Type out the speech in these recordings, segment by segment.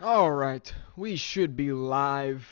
Alright, we should be live.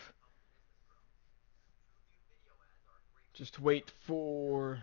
Just wait for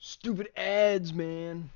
stupid ads, man,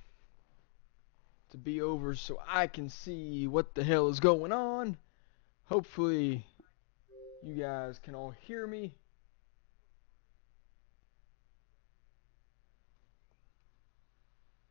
to be over so I can see what the hell is going on. Hopefully, you guys can all hear me.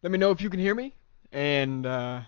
Let me know if you can hear me, and uh,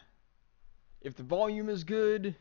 if the volume is good.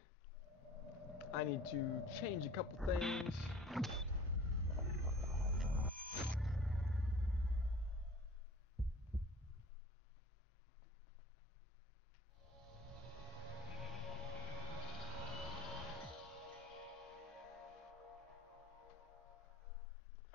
I need to change a couple things.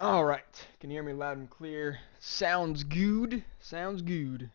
All right, can you hear me loud and clear? Sounds good. Sounds good.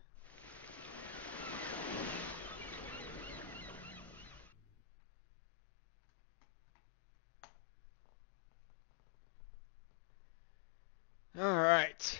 Alright,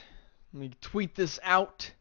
tweet this out.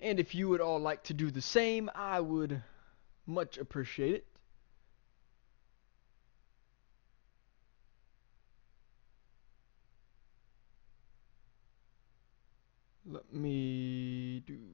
And if you would all like to do the same, I would much appreciate it. Let me do.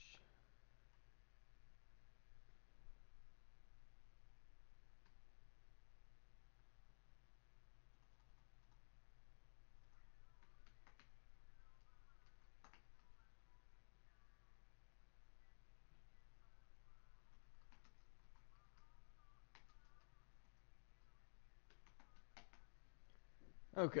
Okay,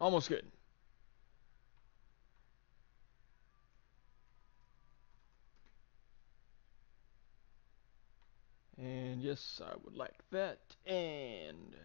almost good. And yes, I would like that. And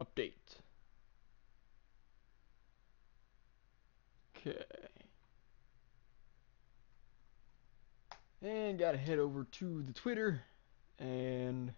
update. Okay. And gotta head over to the Twitter and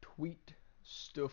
tweet stuff.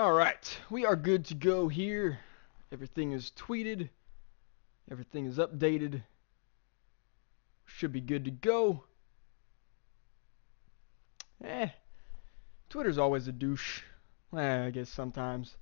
Alright, we are good to go here. Everything is tweeted. Everything is updated. Should be good to go. Eh, Twitter's always a douche. Eh, I guess sometimes.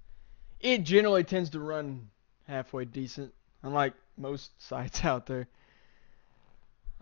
It generally tends to run halfway decent, unlike most sites out there.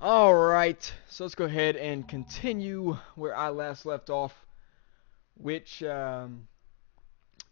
Alright, so let's go ahead and continue where I last left off, which um,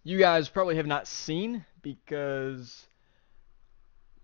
you guys probably have not seen because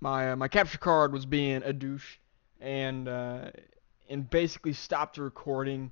my uh, my capture card was being a douche and uh, and basically stopped recording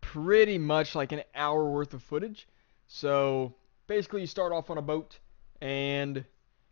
pretty much like an hour worth of footage. So basically, you start off on a boat and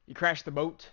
you crash the boat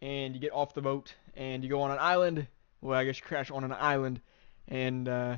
and you get off the boat and you go on an island. Well, I guess you crash on an island and uh,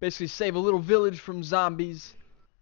basically save a little village from zombies.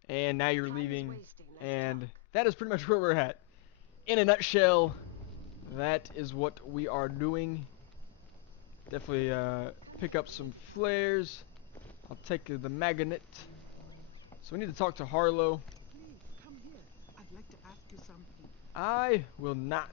And now you're leaving and that is pretty much where we're at. In a nutshell, that is what we are doing. Definitely uh, pick up some flares. I'll take the magnet. So we need to talk to Harlow. Like to I will not.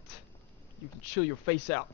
You can chill your face out.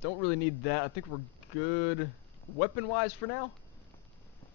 Don't really need that. I think we're good weapon-wise for now.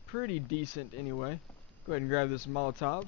Pretty decent anyway. Go ahead and grab this Molotov.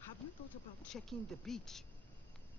Have you thought about checking the beach?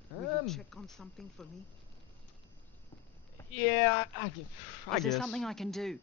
Um, Will you check on something for me? Yeah, I, I Is guess. there something I can do?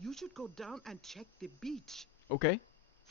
You should go down and check the beach. Okay.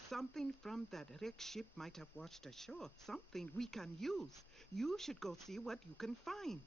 Something from that wrecked ship might have washed ashore. Something we can use. You should go see what you can find.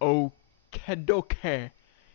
Okedoke.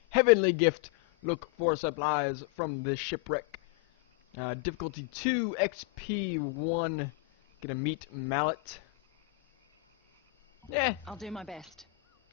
Heavenly gift. Look for supplies from the shipwreck. Uh, difficulty 2, XP 1. Get a meat mallet. Yeah, I'll do my best.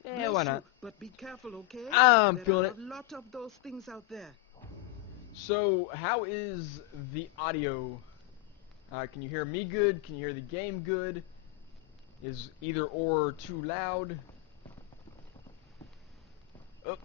yeah, Bless why not? But be careful, okay? I'm there feeling are it. a lot of those things out there. So, how is the audio? Uh, can you hear me good? Can you hear the game good? Is either or too loud? Oh.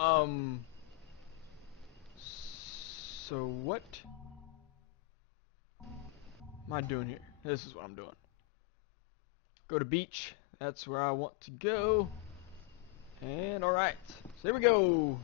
Um. So what am I doing here? This is what I'm doing. Go to beach. That's where I want to go. And alright. So here we go.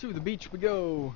To the beach we go.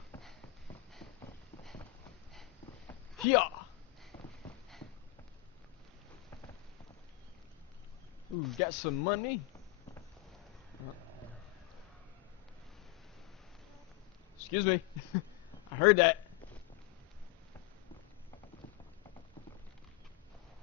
Yeah. Ooh, got some money. Excuse me. I heard that.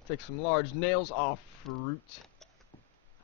Take some large nails off fruit.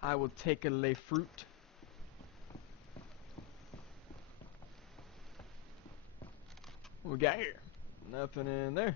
I will take a lay fruit. What we got here? Nothing in there.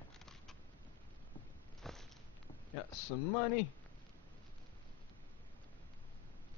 Got some money.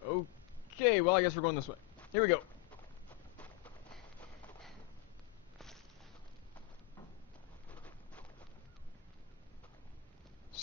Okay, well I guess we're going this way. Here we go.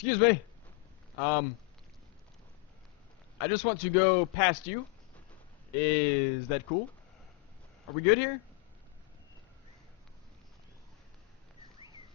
Excuse me. Um I just want to go past you. Is that cool? Are we good here?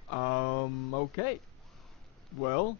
Um, okay. Well.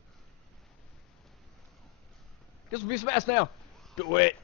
Guess we'll be fast now. Do it.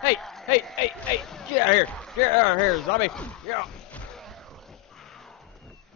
Hey, hey, hey, hey, get out of here. Get out of here, zombie. Yeah.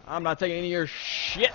I'm not taking any of your shit.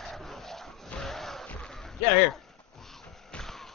Get out of here.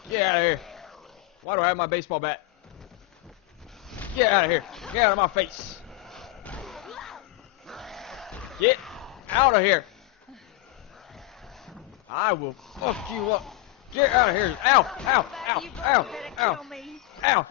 Get out of here. Why do I have my baseball bat? Get out of here. Get out of my face. Get out of here. I will fuck you up. Get out of here. Ow, ow, ow, ow, ow, ow,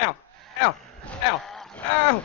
ow, ow, ow, ow.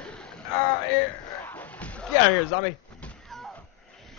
Uh. Get out of here, zombie.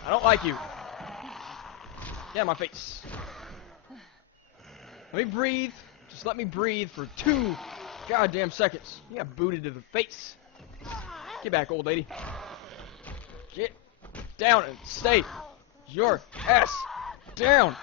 I don't like you. Get out of my face. Let me breathe. Just let me breathe for two goddamn seconds. You got booted to the face. Get back, old lady. Get down and stay your ass down.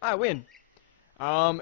I win. Um.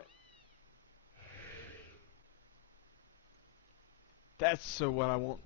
That's uh, what I want.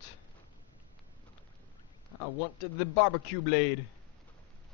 I want the barbecue blade.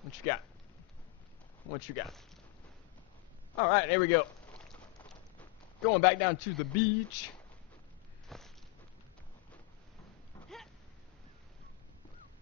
What you got? What you got? Alright, here we go. Going back down to the beach.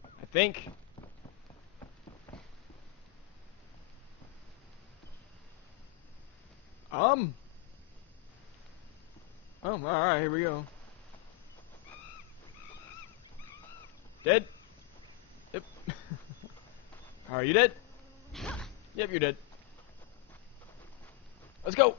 I think. Um. Oh, alright, here we go. Dead? Yep. Are you dead? Yep, you're dead. Let's go.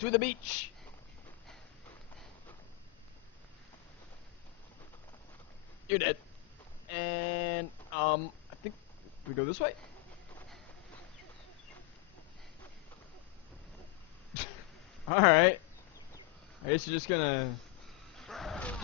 To the beach. You're dead. And, um, I think we go this way. Alright. I guess you're just gonna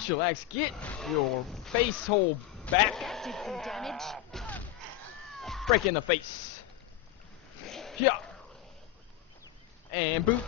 chillax. Get your face hole back. That did some damage. Break in the face. Yeah. And boot.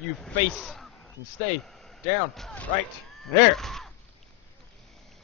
You face can stay down right there.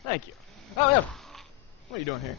Thank you. Oh yeah. What are you doing here?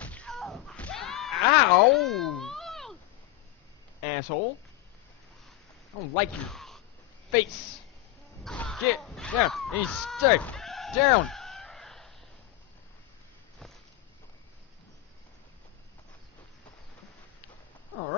Ow! Asshole. I don't like your face. Get down and stay down.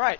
right.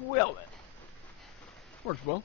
Well then. Works well.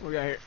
What we got here?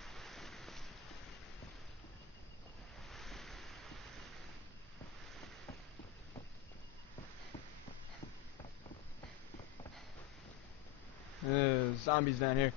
Uh, zombies down here.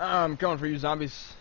I'm coming for you, zombies.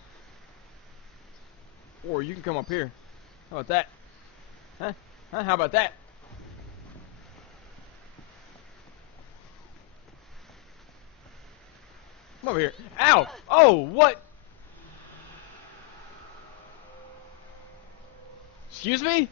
Or you can come up here. How about that? Huh? huh? How about that? Come over here. Ow! Oh, what? Excuse me?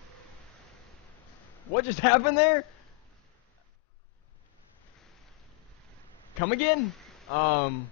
What just happened there? Come again? Um,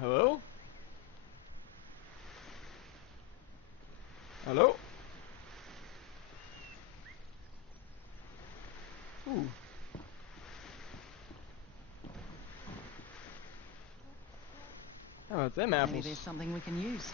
hello? Hello? Ooh. How about them Maybe there's something we can use.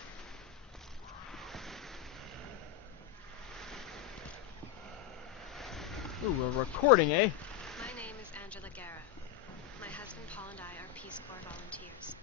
Ooh, we're recording, eh? My name is Angela Guerra. My husband Paul and I are Peace Corps volunteers.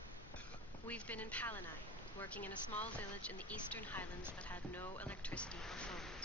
We've been in Palanai, working in a small village in the eastern highlands that had no electricity or phones.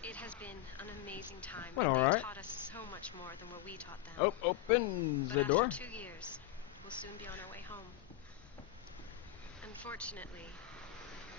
It has been an amazing time. Well, and all they've right. taught us so much more than what we taught them. Oh, open but the door. after two years, we'll soon be on our way home. Unfortunately,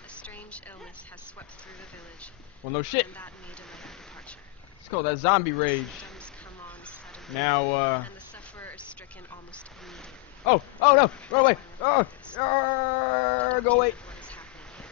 a strange illness has swept through the village, Well, no shit. and that may delay our departure. That zombie rage. Symptoms come on suddenly. Now, uh. and the sufferer is stricken almost immediately. Oh, oh no! Run away! Oh, uh, go away! What is happening here?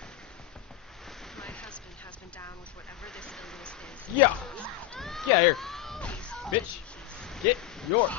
My husband has been down with whatever this illness is. Yeah! Get out of here! Bitch! Get your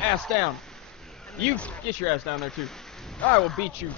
ass down! You get your ass down there too. I will beat you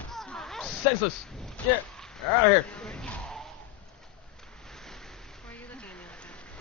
senseless. Get out of here! Why are you looking at me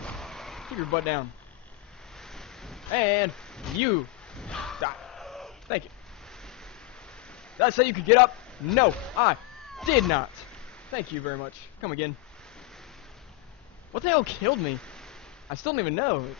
like that? Keep your butt down. And you die. Thank you. Did I say you could get up? No, I did not. Thank you very much. Come again. What the hell killed me? I still don't even know. What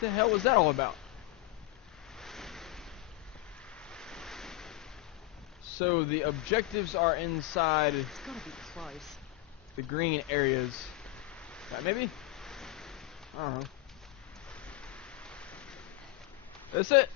the hell was that all about? So the objectives are inside It's be close. the green areas. Right, maybe? I don't know. That's it?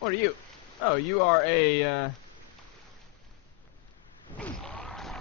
What are you? Oh, you are a, uh...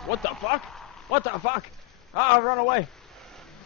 What the fuck? What the fuck? Oh, run away!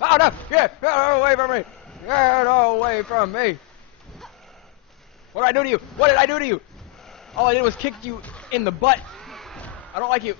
Oh, no! Get, get away from me! Get away from me! What did I do to you? What did I do to you? All I did was kick you in the butt. I don't like you.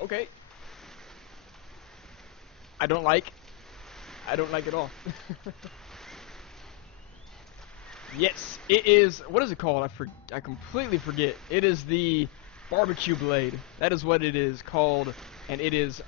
Okay. I don't like. I don't like at all. yes, it is. What is it called? I for, I completely forget. It is the barbecue blade. That is what it is called, and it is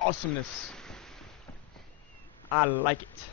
awesomeness. I like it.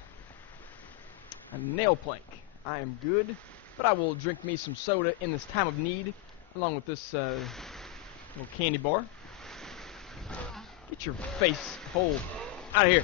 A nail plank. I am good, but I will drink me some soda in this time of need, along with this uh, little candy bar. Get your face hole out of here.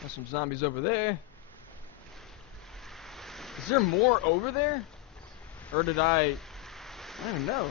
There's some zombies over there. Is there more over there? Or did I... I don't even know.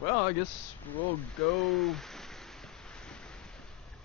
Well, I guess we'll go...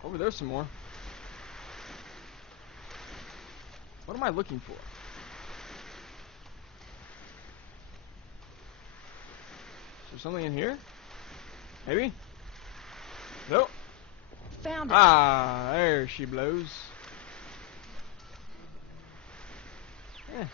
Over there some more. What am I looking for? Is there something in here? Maybe? Nope. Found it. Ah, there she blows. Eh.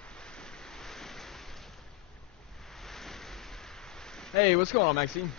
Hey, what's going on, Maxine?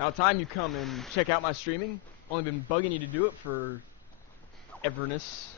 Now, time you come and check out my streaming. Only been bugging you to do it for everness.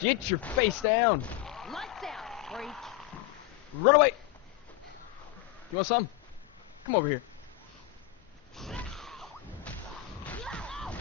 Get your face down. Lights out, freak. Run away! You want some? Come over here.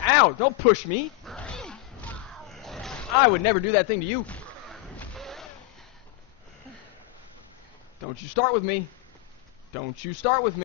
Ow! Don't push me! I would never do that thing to you. Don't you start with me. Don't you start with me.